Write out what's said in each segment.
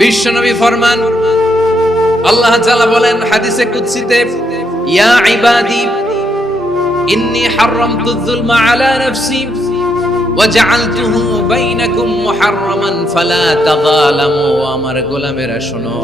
বিশ্বনবী ফরমান আল্লাহ তাআলা বলেন হাদিসে কুদসিতে ইয়া ইবাদি ইন্নী হারামতু যুলমা আলা নাফসি وجعلته بينكم محرما فلا تظالموا আমার গোলামেরা শোনো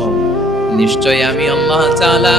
নিশ্চয় আমি আল্লাহ তাআলা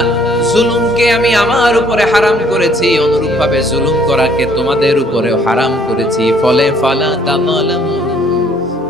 জুলুমকে আমি আমার উপরে হারাম করেছি অনুরূপভাবে জুলুম করাকে তোমাদের উপরেও হারাম করেছি ফলে ফালা তাযালামু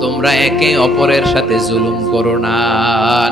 তোমরা একে অপরের সাথে জুলুম করো না।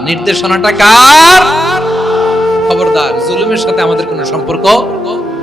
নির্দেশনাটা কার? খবরদার, জুলুমের সাথে আমাদের কোনো সম্পর্ক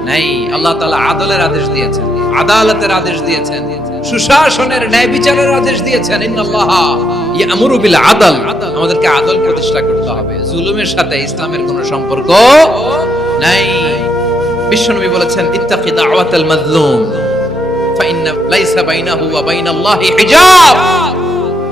নাই। আল্লাহ তাআলা আদলের আদেশ দিয়েছেন। আদালতের আদেশ দিয়েছেন। সুশাসনের ন্যায় বিচারের আদেশ দিয়েছেন। ইন্নাল্লাহ ইয়ামুরু বিল আদল। আমাদেরকে আদল প্রতিষ্ঠা করতে হবে। জুলুমের সাথে ইসলামের কোনো সম্পর্ক নাই। বিশ্বনবী বলেছেন, ইত্তাকি দাওয়াতাল মাজলুম। ফাইন্না, লাইসা বাইনাহু ওয়া বাইনাল্লাহি হিজাব।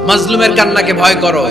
মাজলুমের কান্নাকে ভয় করো।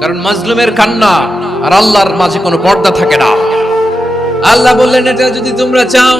কারণ মাজলুমের কান্না আর আল্লাহর মাঝে কোনো পর্দা থাকে না। আল্লাহ বললেন, এটা যদি তোমরা চাও,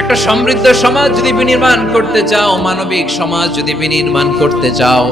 একটা সমৃদ্ধ সমাজ যদি বিনির্মাণ করতে চাও, মানবিক সমাজ যদি বিনির্মাণ করতে চাও,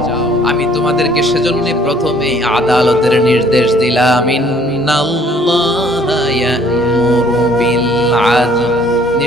আমি তোমাদেরকে সেজন্য প্রথমে আদালতের নির্দেশ দিলাম, ইন্নাল্লাহা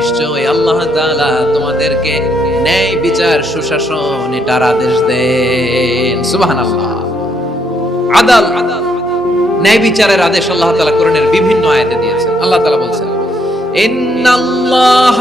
নিশ্চয় আল্লাহ তাআলা তোমাদেরকে ন্যায় বিচার সুশাসন এটার আদেশ দেন সুবহানাল্লাহ আদাল ন্যায় বিচারের আদেশ আল্লাহ তাআলা কোরআনের বিভিন্ন আয়াতে দিয়েছেন আল্লাহ তাআলা বলছেন ইন্নাল্লাহ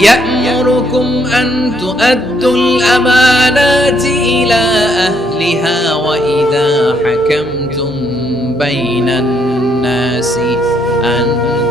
يأمركم أن تؤدوا الأمانات إلى أهلها وإذا حكمتم بين الناس أن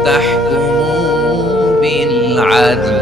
تحكموا بالعدل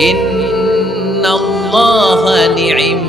إن الله نعم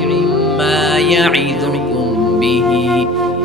ما يعظكم به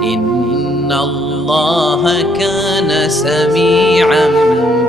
إن الله كان سميعا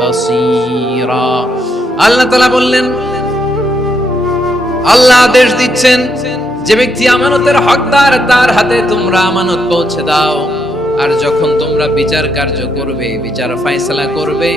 بصيرا আল্লাহ তালা বললেন আল্লাহ আদেশ দিচ্ছেন যে ব্যক্তি আমানতের হকদার তার হাতে তোমরা আমানত পৌঁছে দাও আর যখন তোমরা বিচার কার্য করবে বিচার ফাইসলা করবে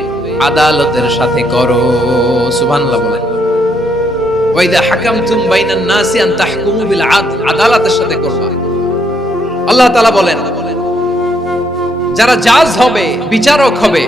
আদালতের সাথে করো। সুবহানাল্লাহ বলেন। ওয়াইদা হাকামতুম বাইনান নাসি আন তাহকুমু বিল আদল, আদালতের সাথে করবা। আল্লাহ তাআলা বলেন, যারা জাজ হবে, বিচারক হবে,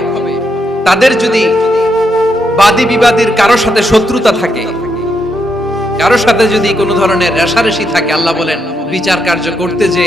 তাদের যদি বাদী বিবাদীর কারও সাথে শত্রুতা থাকে, কারও সাথে যদি কোনো ধরনের রেশারেশি থাকে, আল্লাহ বলেন, বিচার কার্য করতে যে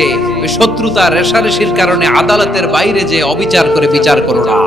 শত্রুতা রেশারেশির কারণে আদালতের বাইরে যে অবিচার করে বিচার করো না।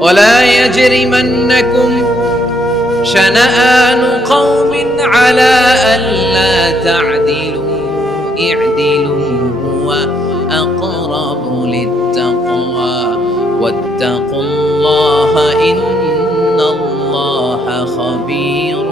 ولا يجرمنكم شنآن قوم على ألا تعدلوا اعدلوا هو أقرب للتقوى واتقوا الله إن الله خبير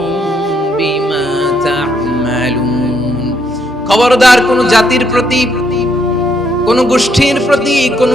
بما تعملون খবরদার কোন জাতির প্রতি কোন গোষ্ঠীর প্রতি কোন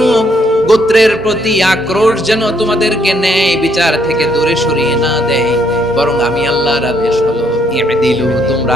গোত্রের প্রতি আক্রোশ যেন তোমাদেরকে নেয় বিচার থেকে দূরে সরিয়ে না দেয়। বরং আমি আল্লাহর আদেশ হলো দিলু তোমরা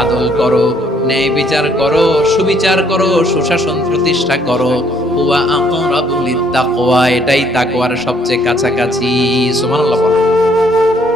আদল করো, ন্যায় বিচার করো, সুবিচার করো, সুশাসন প্রতিষ্ঠা করো। হুয়া আকরাবু লিত্তাকওয়া, এটাই তাকওয়ার সবচেয়ে কাছাকাছি। সুবহানাল্লাহ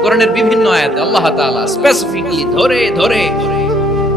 কোরআনের বিভিন্ন আয়াতে আল্লাহ তাআলা স্পেসিফিকলি ধরে ধরে।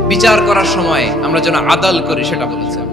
বিচার করার সময় আমরা যেন আদাল করি, সেটা বলেছেন।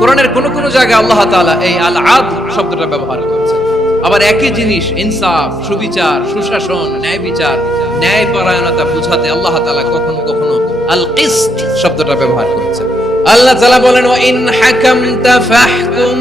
কোরআনের কোন কোন জায়গায় আল্লাহ তাআলা এই আল আদ শব্দটা ব্যবহার করেছেন আবার একই জিনিস, ইনসাফ, সুবিচার, সুশাসন, ন্যায় বিচার, ন্যায় পরায়ণতা বুঝাতে আল্লাহ তাআলা কখনো কখনো আল কিসত শব্দটা ব্যবহার করেছেন আল্লাহ তাআলা বলেন ওয়া ইন হাকামতা ফাহকুম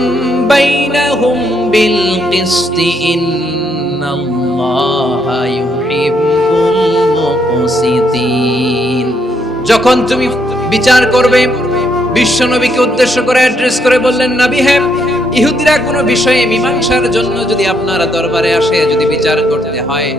বাইনাহুম বিল কিসত ইন্নাল্লাহা যখন তুমি বিচার করবে বিশ্ব নবীকে উদ্দেশ্য করে অ্যাড্রেস করে বললেন, নাবি হ্যাঁ ইহুদিরা কোনো বিষয়ে মীমাংসার জন্য যদি আপনারা দরবারে আসে, যদি বিচার করতে হয়,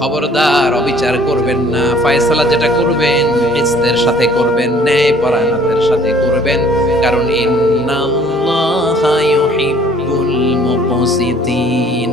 খবরদার অবিচার করবেন না। ফয়সালা যেটা করবেন ইসদের সাথে করবেন, ন্যায় পরায়ণতের সাথে করবেন। কারণ ইন্নাল্লাহা ইউহিব্বুল মুকসিতিন।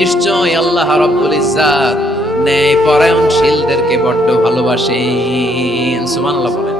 নিশ্চয় আল্লাহ রাব্বুল ইজ্জাত ন্যায় পরায়ণশীলদেরকে বড্ড ভালোবাসেন। সুবহানাল্লাহ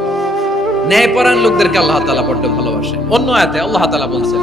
ন্যায়পরায়ণ লোকদেরকে আল্লাহ তাআলা বড্ড ভালোবাসে অন্য আয়াতে আল্লাহ তাআলা বলছেন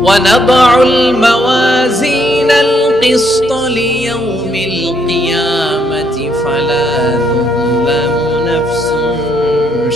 ونضع الموازين القسط ليوم القيامة فلا تظلم نفس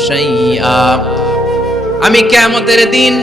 شيئا আমি কেয়ামতের দিন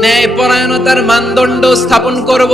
ন্যায় পরায়ণতার মানদণ্ড স্থাপন করব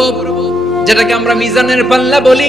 যেটাকে আমরা মিজানের পাল্লা বলি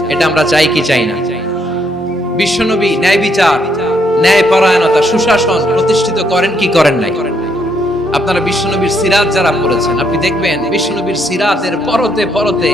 এটা আমরা চাই কি চাই না? বিশ্বনবী ন্যায় বিচার, ন্যায় পরায়ণতা, সুশাসন প্রতিষ্ঠিত করেন কি করেন নাই? আপনারা বিশ্বনবীর সিরাত যারা পড়েছেন, আপনি দেখবেন বিশ্বনবীর সিরাতের পরতে পরতে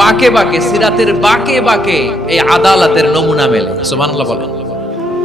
বাকে বাকে, সিরাতের বাকে বাকে এই আদালতের নমুনা মেলে। সুবহানাল্লাহ বলেন।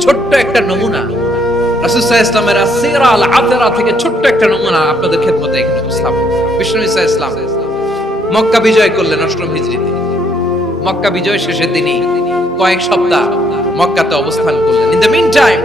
ছোট্ট একটা নমুনা। রাসূলুল্লাহ ইসলামের সিরা আল থেকে ছোট্ট একটা নমুনা আপনাদের খেদমতে এখানে উপস্থাপন। সাল্লাল্লাহু ইসলাম মক্কা বিজয় করলেন অষ্টম হিজরিতে মক্কা বিজয় শেষে তিনি কয়েক সপ্তাহ মক্কাতে অবস্থান করলেন। ইন দ্য মিন টাইম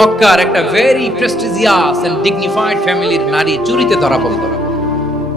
মক্কার একটা ভেরি প্রেস্টিজিয়াস এন্ড ডিগনিফাইড ফ্যামিলির নারী চুরিতে ধরা পড়ল।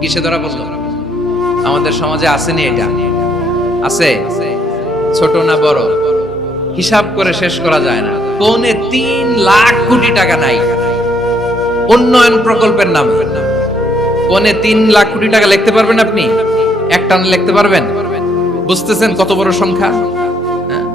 কিসে ধরা পড়ল? আমাদের সমাজে আসেনি এটা। আছে? ছোট না বড়? হিসাব করে শেষ করা যায় না। পৌনে তিন লাখ কোটি টাকা নাই। উন্নয়ন প্রকল্পের নাম। পৌনে তিন লাখ কোটি টাকা লিখতে পারবেন আপনি? এক টান লিখতে পারবেন? বুঝতেছেন কত বড় সংখ্যা? হ্যাঁ?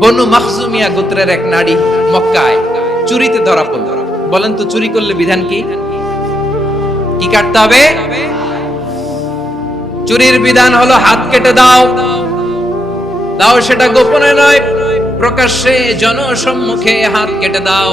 বনু মাখজুমিয়া গোত্রের এক নারী মক্কায় চুরিতে ধরা পড়ল। বলেন তো চুরি করলে বিধান কি? কি কাটতে হবে? চুরির বিধান হলো হাত কেটে দাও। দাও সেটা গোপনে নয়, প্রকাশ্যে জনসম্মুখে হাত কেটে দাও।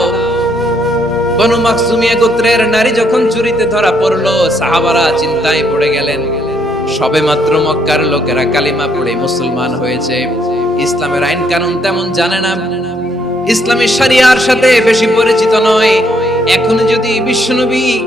বনু মাকসুমিয়া গোত্রের নারী যখন চুরিতে ধরা পড়ল, সাহাবারা চিন্তায় পড়ে গেলেন। সবে মাত্র মক্কার লোকেরা কালিমা পড়ে মুসলমান হয়েছে। ইসলামের আইন কানুন তেমন জানে না। ইসলামী শরিয়ার সাথে বেশি পরিচিত নয়। এখন যদি বিশ্বনবী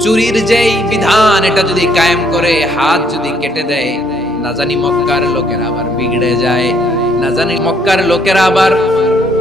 চুরির যেই বিধান, এটা যদি কায়েম করে, হাত যদি কেটে দেয়, না জানি মক্কার লোকেরা আবার বিগড়ে যায়। না জানি মক্কার লোকেরা আবার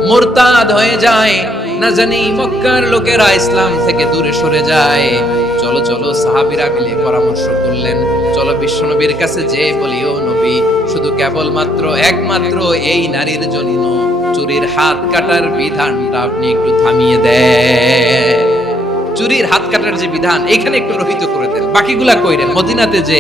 মোরতাদ হয়ে যায়। না জানি মক্কার লোকেরা ইসলাম থেকে দূরে সরে যায়। চলো চলো, সাহাবিরা মিলে পরামর্শ করলেন। চলো বিশ্বনবীর কাছে যে বলিও নবী, শুধু কেবলমাত্র একমাত্র এই নারীর জন্য চুরির হাত কাটার বিধানটা আপনি একটু থামিয়ে দেন। চুরির হাত কাটার যে বিধান, এখানে একটু রহিত করে দেন। বাকিগুলা কইরেন মদিনাতে যে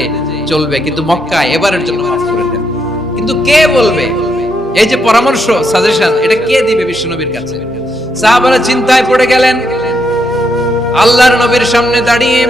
চলবে, কিন্তু মক্কায় এবারের জন্য মাফ করে দেন। কিন্তু কে বলবে? এই যে পরামর্শ সাজেশন এটা কে দিবে বিশ্বনবীর কাছে? সাহাবারা চিন্তায় পড়ে গেলেন। আল্লাহর নবীর সামনে দাঁড়িয়ে,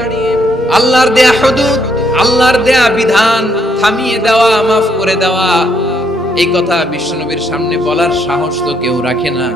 আল্লাহর দেয়া হুদুদ আল্লাহর দেয়া বিধান থামিয়ে দেওয়া, মাফ করে দেওয়া, এই কথা বিশ্বনবীর সামনে বলার সাহস তো কেউ রাখে না।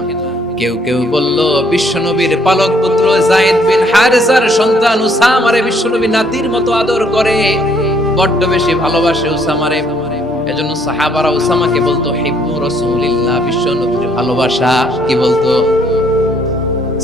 কেউ কেউ বলল, বিশ্বনবীর পালক পুত্র জায়েদ বিন হারেসার সন্তান উসামারে বিশ্বনবী নাতির মতো আদর করে। বড্ড বেশি ভালোবাসে উসামারে। এজন্য সাহাবারা উসামাকে বলতো, হিব্বু রাসূলিল্লাহ বিশ্বনবীর ভালোবাসা। কি বলতো?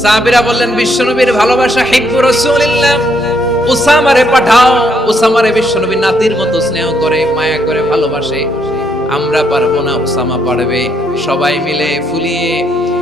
সাহাবীরা বললেন, বিশ্বনবীর ভালোবাসা হিব্বু রাসূলিল্লাহ উসামারে পাঠাও, উসামারে বিশ্বনবীর নাতির মতো স্নেহ করে, মায়া করে ভালোবাসে। আমরা পারব না, উসামা পারবে। সবাই মিলে ফুলিয়ে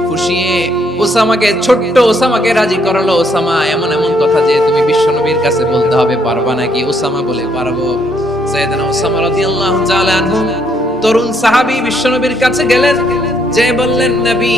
খুশিয়ে ওসামাকে ছোট্ট ওসামাকে রাজি করালো। ওসামা এমন এমন কথা যে তুমি বিশ্বনবীর কাছে বলতে হবে, পারবা নাকি? ওসামা বলে, পারব। সাইয়েদনা ওসামা রাদিয়াল্লাহু তাআলা আনহু, তরুণ সাহাবী বিশ্বনবীর কাছে গেলেন। যে বললেন, নবী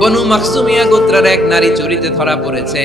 বনু মাকসুমিয়া গোত্রের এক নারী চুরিতে ধরা পড়েছে।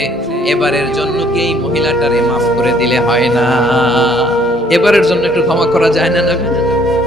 এবারের জন্য কি এই মহিলাটারে মাফ করে দিলে হয় না? এবারের জন্য একটু ক্ষমা করা যায় না নবী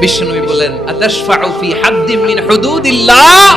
বিশ্বনবী বলেন, আতাশফাউ ফি হাদ্দিম মিন হুদুদিল্লাহ।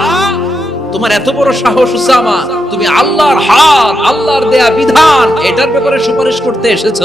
তোমার এত বড় সাহস উসামা, তুমি আল্লাহর হাত, আল্লাহর দেয়া বিধান, এটার ব্যাপারে সুপারিশ করতে এসেছ।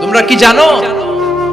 তোমরা কি জানো?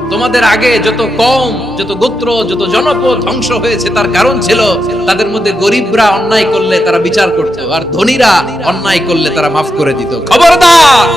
তোমাদের আগে যত কম যত গোত্র, যত জনপদ ধ্বংস হয়েছে, তার কারণ ছিল তাদের মধ্যে গরিবরা অন্যায় করলে তারা বিচার করত, আর ধনীরা অন্যায় করলে তারা মাফ করে দিত। খবরদার!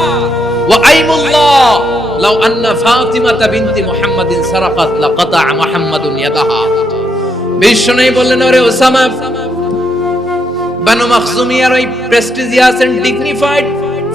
ওয়া আইমুল্লাহ বিষ্ণু বললেন ওসামা ওই প্রেস্টিজিয়াস এন্ড ডিগনিফাইড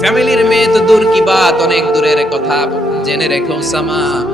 ফ্যামিলির মেয়ে তো দূর কি বাত? অনেক দূরের কথা, জেনে রেখো ওসামা।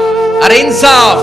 আর ইনসাফ,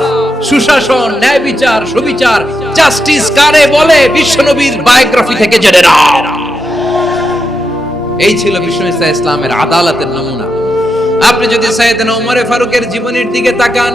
সুশাসন, ন্যায় বিচার, সুবিচার, জাস্টিস কারে বলে বিশ্বনবীর বায়োগ্রাফি থেকে জেনে নাও এই ছিল বিষ্ণু ইসা ইসলামের আদালতের নমুনা আপনি যদি সাইয়েদনা ওমরে ফারুকের জীবনের দিকে তাকান,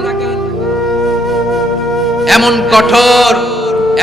এমন কঠোর,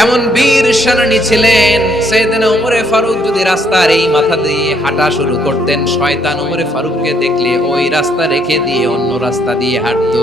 এমন বীর সেনানী ছিলেন সৈয়দনা ওমরে ফারুক যদি রাস্তার এই মাথা দিয়ে হাঁটা শুরু করতেন, শয়তান ওমরে ফারুককে দেখলে ওই রাস্তা রেখে দিয়ে অন্য রাস্তা দিয়ে হাঁটতো।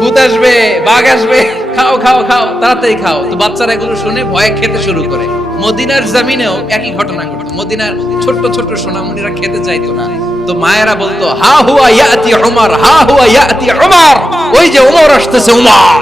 ভূত আসবে, বাঘ আসবে, খাও খাও খাও, তাড়াতাড়ি খাও। তো বাচ্চারা এগুলো শুনে ভয়ে খেতে শুরু করে। মদিনার জামিনেও একই ঘটনা ঘটতো মদিনার ছোট্ট ছোট্ট সোনামণিরা খেতে চাইতো না। তো মায়েরা বলতো, হা হুয়া ইয়াতি উমর, হা হুয়া ইয়াতি উমর। ওই যে উমর আসতেছে, উমর।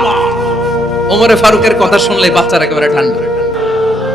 ওমরে ফারুকের কথা শুনলে বাচ্চারা একেবারে ঠান্ডা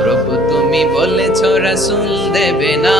প্রভু তুমি বলেছ রাসূল দেবে না।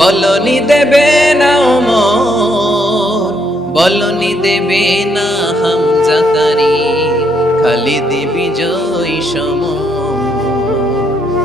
বলনি দেবে না ওমর বলনি দেবে না হামজা তারি খালিদ বিজয় সম।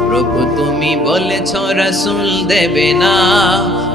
প্রভু তুমি বলেছ, রাসূল দেবে না,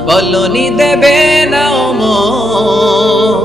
বলনি দেবে না ওমর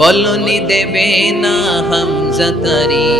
বলনি দেবে না হামজা তারি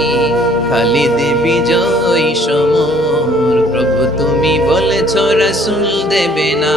খালিদ বিজয় সমর প্রভু তুমি বলেছ, রাসূল দেবে না।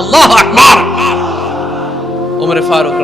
আল্লাহু আকবার। ওমর ফারুক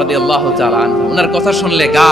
তাআলা আনহু। ওনার কথা শুনলে গা,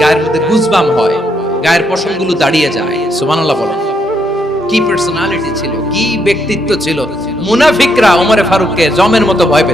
গায়ের মধ্যে গুজবাম হয়, গায়ের পশমগুলো দাঁড়িয়ে যায়। সুবহানাল্লাহ বলেন। কি পার্সোনালিটি ছিল, কি ব্যক্তিত্ব ছিল? মুনাফিকরা ফারুককে জমের মতো ভয়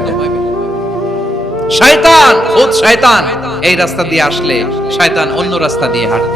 শয়তান, খোদ শয়তান, এই রাস্তা দিয়ে আসলে শয়তান অন্য রাস্তা দিয়ে হাঁটত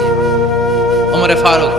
ওমরে ফারুক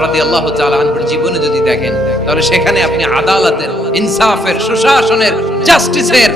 জীবনে যদি দেখেন, তাহলে সেখানে আপনি আদালতের, ইনসাফের, সুশাসনের, জাস্টিসের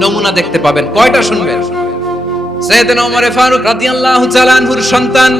নমুনা দেখতে পাবেন। কয়টা শুনবেন? সৈয়দনা ওমরে ফারুক রাদিয়াল্লাহু তাআলা আনহুর সন্তান,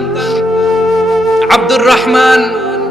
আব্দুর রহমান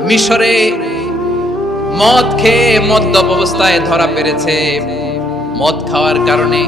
মিশরে মদ খেয়ে মদ্যপ অবস্থায় ধরা পেরেছে। মদ খাওয়ার কারণে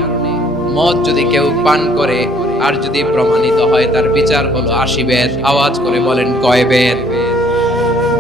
মদ যদি কেউ পান করে, আর যদি প্রমাণিত হয়, তার বিচার হলো আশি বেদ। আওয়াজ করে বলেন, কয় বেদ?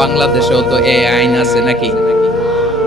বাংলাদেশেও তো এই আইন আছে নাকি?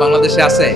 বাংলাদেশে আছে?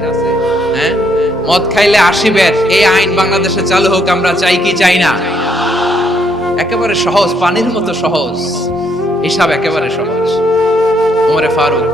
মদ খাইলে আশি বেদ এই আইন বাংলাদেশে চালু হোক, আমরা চাই কি চাই না। একেবারে সহজ, পানির মতো সহজ। হিসাব একেবারে সহজ। ওমরে ফারুক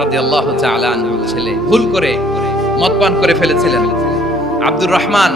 রাদিয়াল্লাহু তাআলা ছেলে ভুল করে মদ পান করে ফেলেছিলেন। আব্দুর রহমান,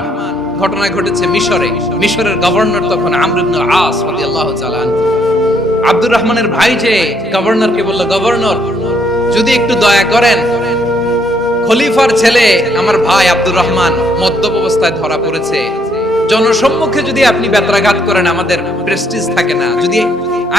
ঘটনা ঘটেছে মিশরে। মিশরের গভর্নর তখন আমর ইবনে আস রাদিয়াল্লাহু তাআলা আব্দুর রহমানের ভাই যে, গভর্নরকে বলল, গভর্নর, যদি একটু দয়া করেন খলিফার ছেলে আমার ভাই আব্দুর রহমান মদ্যপ অবস্থায় ধরা পড়েছে। জনসম্মুখে যদি আপনি বেত্রাঘাত করেন, আমাদের প্রেস্টিজ থাকে না। যদি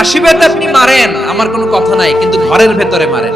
আশীর্বাদ আপনি মারেন, আমার কোনো কথা নাই, কিন্তু ঘরের ভেতরে মারেন।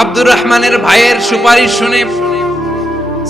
আব্দুর রহমানের ভাইয়ের সুপারিশ শুনে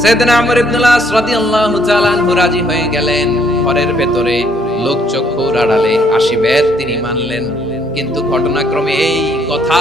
সৈয়দনা আমর ইবনুল আস রাদিয়াল্লাহু তাআলা আনহু রাজি হয়ে গেলেন। ঘরের ভেতরে লোক চক্ষুর আড়ালে আশীর্বাদ তিনি মানলেন। কিন্তু ঘটনাক্রমে এই কথা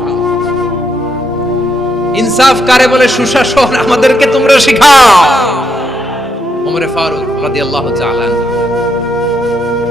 ইনসাফ কারে বলে সুশাসন? আমাদেরকে তোমরা শেখাও। ওমরে ফারুক রাদিয়াল্লাহু তাআলা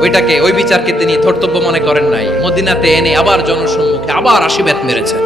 ওইটাকে, ওই বিচারকে তিনি ধর্তব্য মনে করেন নাই। মদিনাতে এনে আবার জনসম্মুখে আবার আশীর্বাদ মেরেছেন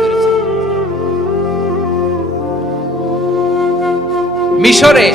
মিশরে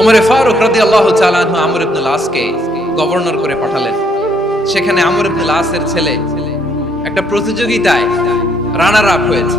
ওমরে ফারুক রাদিয়াল্লাহু তাআলা আনহু আমর ইবনে লাসকে গভর্নর করে পাঠালেন। সেখানে আমর ইবনে লাসের ছেলে, একটা প্রতিযোগিতায় রানার আপ হয়েছে।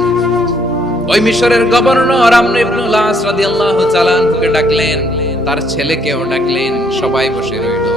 ওই মিশরের গভর্নর আমর ইবনুল আস রাদিয়াল্লাহু তাআলা আনহুকে ডাকলেন। তার ছেলেকেও ডাকলেন, সবাই বসে রইল।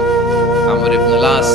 আমর ইবনুল আস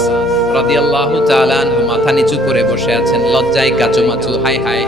রাদিয়াল্লাহু তাআলা মাথা নিচু করে বসে আছেন, লজ্জায় কাচুমাচু, হাই হাই।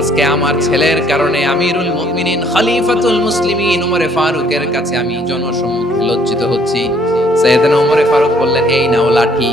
আজকে আমার ছেলের কারণে আমিরুল মুমিনিন, খলিফাতুল মুসলিমিন উমরে ফারুকের কাছে আমি জনসম্মুখে লজ্জিত হচ্ছি। সৈয়দনা উমরে ফারুক বললেন, এই নাও লাঠি।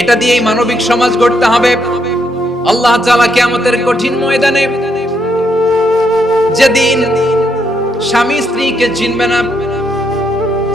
এটা দিয়েই মানবিক সমাজ গড়তে হবে। আল্লাহ তাআলা কিয়ামতের কঠিন ময়দানে যেদিন স্বামী স্ত্রীকে চিনবে না,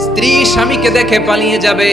স্ত্রী স্বামীকে দেখে পালিয়ে যাবে,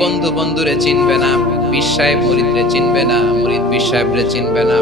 বন্ধু বন্ধুরে চিনবে না বিশ্বায় মুরিদরে চিনবে না, মুরিদ বিশ্বায়বরে চিনবে না,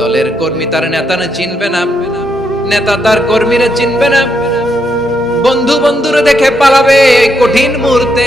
দলের কর্মী তার নেতারে চিনবে না, নেতা তার কর্মীরে চিনবে না, বন্ধু বন্ধুরে দেখে পালাবে কঠিন মুহূর্তে।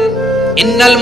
ইন্নাল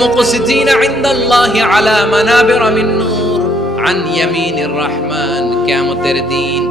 কিয়ামতের দিন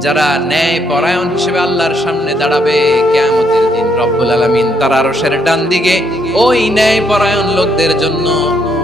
যারা ন্যায় পরায়ণ হিসেবে আল্লাহর সামনে দাঁড়াবে, কিয়ামতের দিন রব্বুল আলামিন তার আরশের ডান দিকে ওই ন্যায় পরায়ণ লোকদের জন্য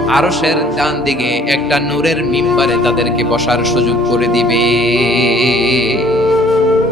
আরশের ডান দিকে একটা নূরের মিম্বারে তাদেরকে বসার সুযোগ করে দিবে।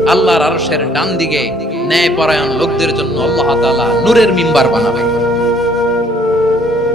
আল্লাহর আরশের ডান দিকে ন্যায় পরায়ণ লোকদের জন্য আল্লাহ তাআলা নূরের মিম্বার বানাবে।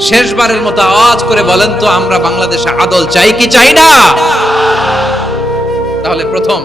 শেষবারের মতো আওয়াজ করে বলেন তো, আমরা বাংলাদেশে আদল চাই কি চাই না? তাহলে প্রথম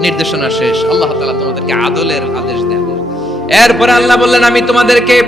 নির্দেশনা শেষ। আল্লাহ তাআলা তোমাদেরকে আদলের আদেশ দেন। এরপরে আল্লাহ বললেন, আমি তোমাদেরকে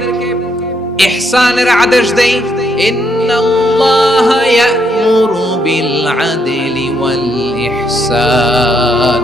ইহসানের আদেশ দেই। ইন্নাল্লাহ ইয়ামুরু বিল আদলি ওয়াল ইহসান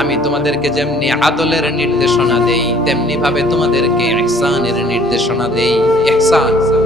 আমি তোমাদেরকে যেমনি আদলের নির্দেশনা দেই তেমনি ভাবে তোমাদেরকে ইহসানের নির্দেশনা দেই। ইহসান।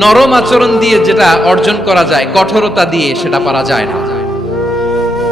নরম আচরণ দিয়ে যেটা অর্জন করা যায়, কঠোরতা দিয়ে সেটা পারা যায় না।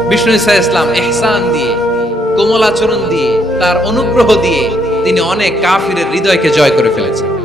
বিষ্ণু ইসা ইসলাম এহসান দিয়ে, কোমল আচরণ দিয়ে, তার অনুগ্রহ দিয়ে তিনি অনেক কাফিরের হৃদয়কে জয় করে ফেলেছেন।